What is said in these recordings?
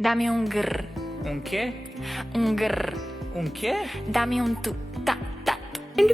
Dame un grr. ¿Un qué? Un grr. ¿Un qué? Dame un tú.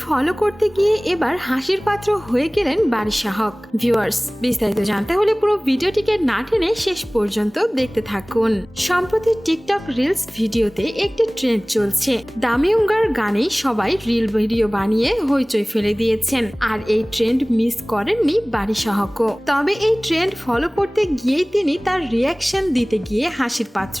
Follow করতে গিয়ে এবার হাসির পাত্র হয়ে গেলেন বারিশা হক ভিউয়ার্স বিস্তারিত জানতে হলে পুরো ভিডিওটিকে না টেনে শেষ পর্যন্ত দেখতে থাকুন। সম্প্রতি টিকটক রিলস ভিডিওতে একটি ট্রেন্ড চলছে। দামিউঙ্গার গানেই সবাই রিল ভিডিও বানিয়ে হইচই ফেলে দিয়েছেন, আর এই ট্রেন্ড মিস করেননি বারিশা হকও তবে এই ট্রেন্ড ফলো করতে গিয়েই তিনি তার রিয়াকশন দিতে গিয়ে হাসির পাত্র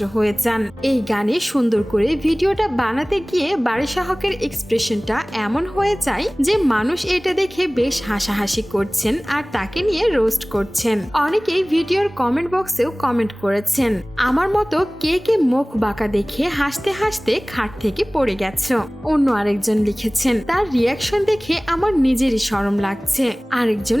হয়ে যান। এই গানে সুন্দর করে ভিডিওটা বানাতে গিয়ে বারিশা হকের এক্সপ্রেশনটা এমন হয়ে যায় যে মানুষ এটা দেখে বেশ হাসাহাসি করছেন আর তাকে নিয়ে রোস্ট করছেন। অনেকেই ভিডিওর কমেন্ট বক্সেও কমেন্ট করেছেন, আমার মতো কে কে মুখ বাঁকা দেখে হাসতে হাসতে খাট থেকে পড়ে গেছো? অন্য আরেকজন লিখেছেন, তার রিয়াকশন দেখে আমার নিজেরই শরম লাগছে। আরেকজন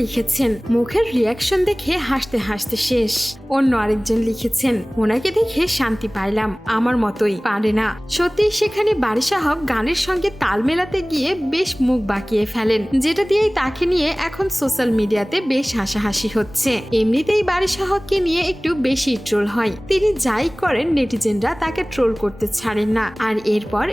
লিখেছেন, মুখের রিয়াকশন দেখে হাসতে হাসতে শেষ। অন্য আরেকজন লিখেছেন, ওনাকে দেখে শান্তি পাইলাম, আমার মতোই। পারে না। সত্যি সেখানে বারিশা হক গানের সঙ্গে তাল মেলাতে গিয়ে বেশ মুখ বাঁকিয়ে ফেলেন, যেটা দিয়েই তাকে নিয়ে এখন সোশ্যাল মিডিয়াতে বেশ হাসাহাসি হচ্ছে। এমনিতেই বারিশা হককে নিয়ে একটু বেশি ট্রোল হয়। তিনি যাই করেন, নেটিজেনরা তাকে ট্রোল করতে ছাড়েন না। আর এরপর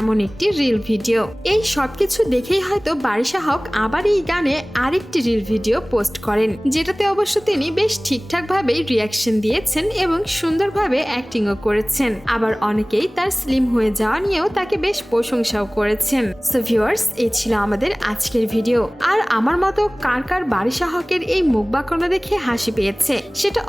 এমন একটি রিল ভিডিও। এই সবকিছু দেখেই হয়তো বারিশা হক আবার এই গানে আরেকটি রিল ভিডিও পোস্ট করেন, যেটাতে অবশ্য তিনি বেশ ঠিকঠাক ভাবেই রিয়াকশন দিয়েছেন এবং সুন্দরভাবে অ্যাক্টিংও করেছেন। আবার অনেকেই তার স্লিম হয়ে যাওয়া নিয়েও তাকে বেশ প্রশংসাও করেছেন। সো ভিউয়ার্স এই ছিল আমাদের আজকের ভিডিও। আর আমার মতো কার কার বাড়ি সাহকের এই মুখ বাঁকানো দেখে হাসি পেয়েছে, সেটা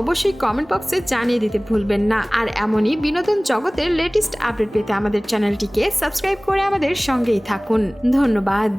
অবশ্যই কমেন্ট বক্সে জানিয়ে দিতে ভুলবেন না। আর এমনই বিনোদন জগতের লেটেস্ট আপডেট পেতে আমাদের চ্যানেলটিকে সাবস্ক্রাইব করে আমাদের সঙ্গেই থাকুন। ধন্যবাদ।